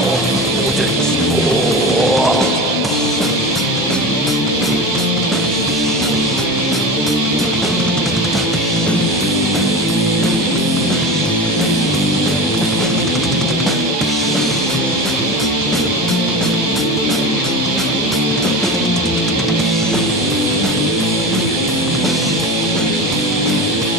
我不认识我。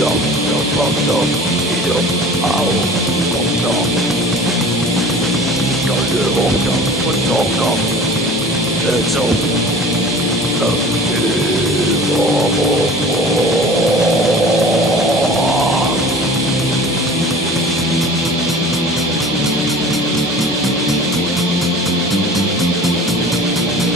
Los, los pasos y los aún con no. Kalleroka und Zorka, Letzung, das Leben,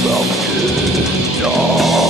about to.